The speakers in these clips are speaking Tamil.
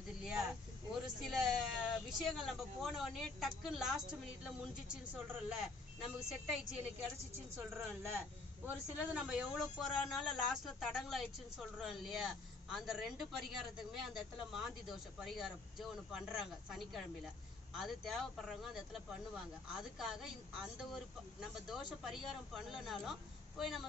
தேவைப்படுது இல்லையா? ஒரு சில விஷயங்கள் நம்ம போன உடனே டக்குன்னு லாஸ்ட் மினிட்ல முடிஞ்சிச்சுன்னு சொல்றோம்ல. நமக்கு செட் ஆயிடுச்சு எனக்கு கிடைச்சிச்சுன்னு சொல்றோம்ல. ஒரு சிலது நம்ம எவ்வளோ போறானால லாஸ்ட்ல தடங்கலாயிடுச்சுன்னு சொல்றோம் இல்லையா? அந்த ரெண்டு பரிகாரத்துக்குமே அந்த இடத்துல மாந்தி தோஷ பரிகாரம் ஒன்று பண்றாங்க சனிக்கிழமையில. அது தேவைப்படுறவங்க அந்த இடத்துல பண்ணுவாங்க. அதுக்காக அந்த ஒரு ப- நம்ம தோஷ பரிகாரம் பண்ணலனாலும் போய் நம்ம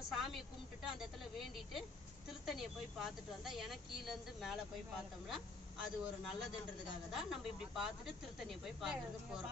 சாமியை கும்பிட்டுட்டு அந்த இடத்துல வேண்டிட்டு திருத்தணியை போய் பார்த்துட்டு வந்தால் ஏன்னா கீழேருந்து மேலே போய் பார்த்தோம்னா அது ஒரு நல்லதுன்றதுக்காக தான் நம்ம இப்படி பார்த்துட்டு திருத்தணியை போய் பார்க்கறது போறோம்.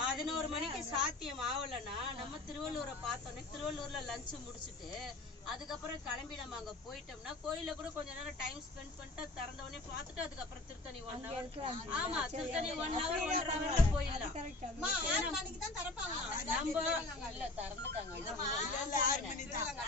பதினொரு மணிக்கு சாத்தியம் ஆகலைன்னா நம்ம திருவள்ளூரை பார்த்தோன்னே திருவள்ளூர்ல லஞ்ச் முடிச்சுட்டு அதுக்கப்புறம் கிளம்பி நம்ம அங்க போயிட்டோம்னா கோயில்ல கூட கொஞ்ச நேரம் டைம் ஸ்பெண்ட் பண்ணிட்டு திறந்த உடனே பார்த்துட்டு அதுக்கப்புறம் திருத்தணி ஒன் ஹவர் ஆமா திருத்தணி ஒன் ஹவர் ஒன்றரை ஹவர்ல போயிடலாம். நம்ம இல்ல திறந்துட்டாங்க.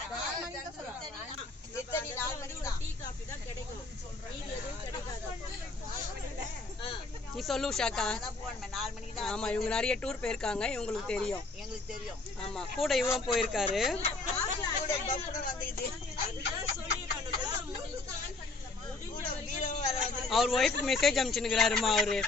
நீ சொல்லு உஷாக்கா ஆமா இவங்க நிறைய டூர் போயிருக்காங்க இவங்களுக்கு தெரியும். எங்களுக்கு தெரியும். ஆமா கூட இவரும் போயிருக்காரு. அவர் ஒய்ஃப் மெசேஜ் அனுப்பிச்சுனுக்குறாருமா அவரு?